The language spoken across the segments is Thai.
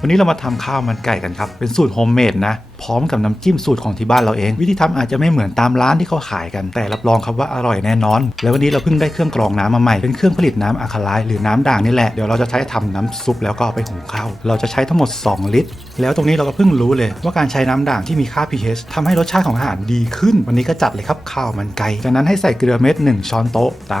วันนี้เรามาทำข้าวมันไก่กันครับ เป็นสูตรโฮมเมดนะ พร้อมกับน้ำจิ้มสูตรของที่บ้านเราเอง วิธีทำอาจจะไม่เหมือนตามร้านที่เขาขายกัน แต่รับรองครับว่าอร่อยแน่นอน แล้ววันนี้เราเพิ่งได้เครื่องกรองน้ำมาใหม่ เป็นเครื่องผลิตน้ำอะคาไลหรือน้ำด่างนี่แหละ เดี๋ยวเราจะใช้ทำน้ำซุปแล้วก็ไปหุงข้าว เราจะใช้ทั้งหมด 2 ลิตร แล้วตรงนี้เราก็เพิ่งรู้เลย ว่าการใช้น้ำด่างที่มีค่า pH ทำให้รสชาติของอาหารดีขึ้น วันนี้ก็จัดเลยครับข้าวมันไก่ จากนั้นให้ใส่เกลือเม็ด1ช้อนโต๊ะ ตา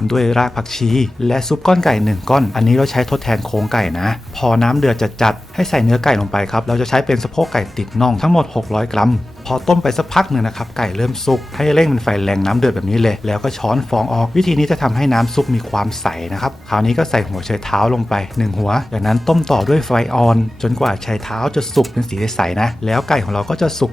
มด้วยรากผักชี และซุปก้อนไก่1ก้อน อันนี้เราใช้ทดแทนโครงไก่นะ พอน้ำเดือดจัดๆให้ใส่เนื้อไก่ลงไปครับ เราจะใช้เป็นสะโพกไก่ติดน่องทั้งหมด 600 กรัม พอต้มไปสักพักหนึ่งนะครับไก่เริ่มสุกให้เร่งเป็นไฟแรงน้ำเดือดแบบนี้เลย แล้วก็ช้อนฟองออกวิธีนี้จะทำให้น้ำซุปมีความใสนะครับคราวนี้ก็ใส่หัวไชเท้าลงไป 1 หัวจากนั้นต้มต่อด้วยไฟอ่อน จนกว่าไชเท้าจะสุกเป็นสีใสๆนะ แล้วไก่ของเราก็จะสุก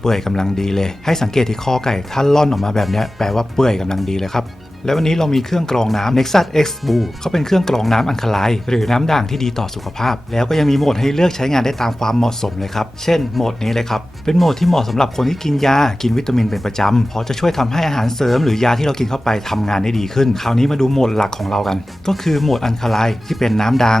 เปื่อยกำลังดีเลย ให้สังเกตที่คอไก่ถ้าล่อนออกมาแบบนี้แปลว่าเปื่อยกำลังดีเลยครับ แล้ววันนี้เรามีเครื่องกรองน้ำ Nexus X Blue เขาเป็นเครื่องกรองน้ำอัลคาไลหรือน้ำด่างที่ดีต่อสุขภาพ แล้วก็ยังมีโหมดให้เลือกใช้งานได้ตามความเหมาะสมเลยครับ เช่นโหมดนี้เลยครับ เป็นโหมดที่เหมาะสำหรับคนที่กินยา กินวิตามินเป็นประจำเพราะจะช่วยทำให้อาหารเสริม หรือยาที่เรากินเข้าไปทำงานได้ดีขึ้น คราวนี้มาดูโหมดหลักของเรากัน ก็คือโหมดอัลคาไลที่เป็นน้ำด่าง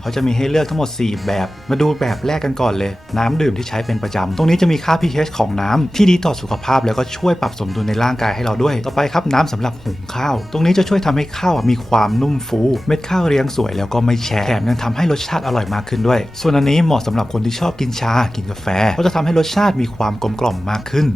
เขาจะมีให้เลือกทั้งหมด 4 แบบ มาดูแบบแรกกันก่อนเลย น้ำดื่มที่ใช้เป็นประจำตรงนี้จะมีค่า pH ของน้ำที่ดีต่อสุขภาพ แล้วก็ช่วยปรับสมดุลในร่างกายให้เราด้วย ต่อไปครับน้ำสำหรับหุงข้าวตรงนี้จะช่วยทำให้ข้าวมีความนุ่มฟู เม็ดข้าวเรียงสวยแล้วก็ไม่แฉะแถมยังทำให้รสชาติอร่อยมากขึ้นด้วย ส่วนอันนี้เหมาะสำหรับคนที่ชอบกินชา กินกาแฟเพราะจะทำให้รสชาติมีความกลมกล่อมมากขึ้น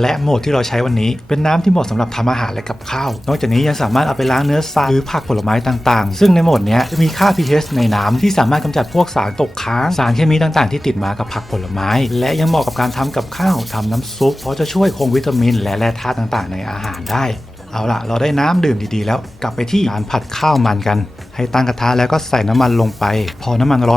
และโหมดที่เราใช้วันนี้ เป็นน้ำที่เหมาะสำหรับทำอาหารและกับข้าว นอกจากนี้ยังสามารถเอาไปล้างเนื้อสัตว์หรือผักผลไม้ต่างๆ ซึ่งในโหมดนี้จะมีค่า pH ในน้ำที่สามารถกำจัดพวกสารตกค้าง สารเคมีต่างๆ ที่ติดมากับผักผลไม้ และยังเหมาะกับการทำกับข้าวทำน้ำซุปเพราะจะช่วยคงวิตามิน และแร่ธาตุต่างๆ ในอาหารได้ เอาละเราได้น้ำดื่มดีๆ แล้วกลับไปที่การผัดข้าวมันกัน ให้ตั้งกระทะแล้วก็ใส่น้ำมันลงไป พอน้ำมันร้อ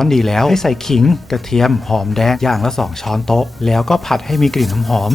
นดีแล้ว ให้ใส่ขิง กระเทียมหอมแดงอย่างละ 2 ช้อนโต๊ะ แล้วก็ผัดให้มีกลิ่นหอม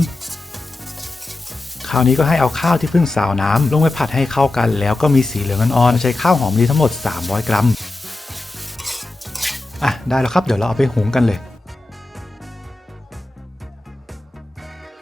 คราวนี้ก็ให้เอาข้าวที่เพิ่งสาวน้ำลงไปผัดให้เข้ากัน แล้วก็มีสีเหลืองอ่อนๆใช้ข้าวหอมมะลิทั้งหมด 300 กรัมอะได้แล้วครับเดี๋ยวเราเอาไปหุงกันเลย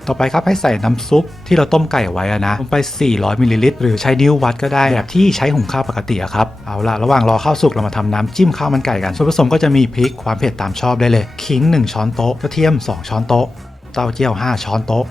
ต่อไปครับให้ใส่น้ำซุปที่เราต้มไก่ไว้อะนะลงไป 400มิลลิลิตรหรือใช้นิ้ววัดก็ได้แบบที่ใช้หุงข้าวปกติครับเอาละระหว่างรอข้าวสุกเรามาทำน้ำจิ้มข้าวมันไก่กันส่วนผสมก็จะมีพริกความเผ็ดตามชอบได้เลยขิง 1 ช้อนโต๊ะกระเทียม 2 ช้อนโต๊ะ เต้าเจี้ยว 5 ช้อนโต๊ะ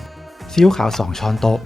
ซีอิ๊วขาว 2 ช้อนโต๊ะ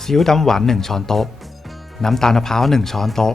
ซีอิ๊วดำหวาน 1 ช้อนโต๊ะ น้ำตาลมะพร้าว 1 ช้อนโต๊ะ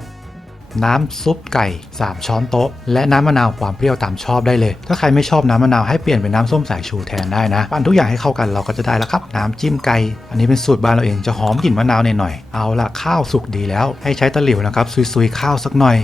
น้ำซุปไก่ 3 ช้อนโต๊ะ และน้ำมะนาวความเปรี้ยวตามชอบได้เลย ถ้าใครไม่ชอบน้ำมะนาวให้เปลี่ยนเป็นน้ำส้มสายชูแทนได้นะ ปั่นทุกอย่างให้เข้ากันเราก็จะได้แล้วครับ น้ำจิ้มไก่ อันนี้เป็นสูตรบ้านเราเองจะหอมกลิ่นมะนาวหน่อยๆเอาละข้าวสุกดีแล้ว ให้ใช้ตะหลิวนะครับซุยๆข้าวสักหน่อย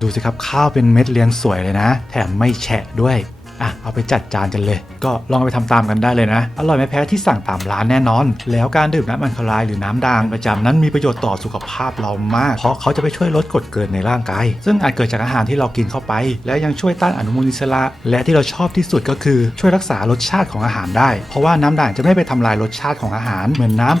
ดูสิครับข้าวเป็นเม็ดเรียงสวยเลยนะ แถมไม่แฉะด้วย อะเอาไปจัดจานกันเลย ก็ลองไปทำตามกันได้เลยนะ อร่อยไม่แพ้ที่สั่งตามร้านแน่นอน แล้วการดื่มน้ำอัญคลายหรือน้ำด่างประจำนั้นมีประโยชน์ต่อสุขภาพเรามาก เพราะเขาจะไปช่วยลดกรดเกินในร่างกาย ซึ่งอาจเกิดจากอาหารที่เรากินเข้าไป และยังช่วยต้านอนุมูลอิสระ และที่เราชอบที่สุดก็คือช่วยรักษารสชาติของอาหารได้ เพราะว่าน้ำด่างจะไม่ไปทำลายรสชาติของอาหาร เหมือนน้ำเ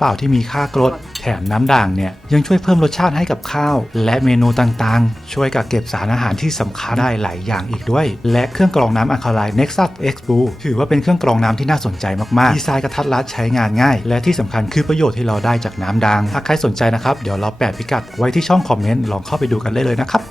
ปล่าๆที่มีค่ากรด แถมน้ำด่างเนี่ยยังช่วยเพิ่มรสชาติให้กับข้าว และเมนูต่างๆ ช่วยกักเก็บสารอาหารที่สำคัญได้หลายอย่างอีกด้วย และเครื่องกรองน้ำอะคาไลน์ Nexus X Blue ถือว่าเป็นเครื่องกรองน้ำที่น่าสนใจมากๆ ดีไซน์กระทัดรัดใช้งานง่าย และที่สำคัญคือประโยชน์ที่เราได้จากน้ำด่าง ถ้าใครสนใจนะครับ เดี๋ยวเราแปะพิกัดไว้ที่ช่องคอมเมนต์ลองเข้าไปดูกันได้เลยนะครับ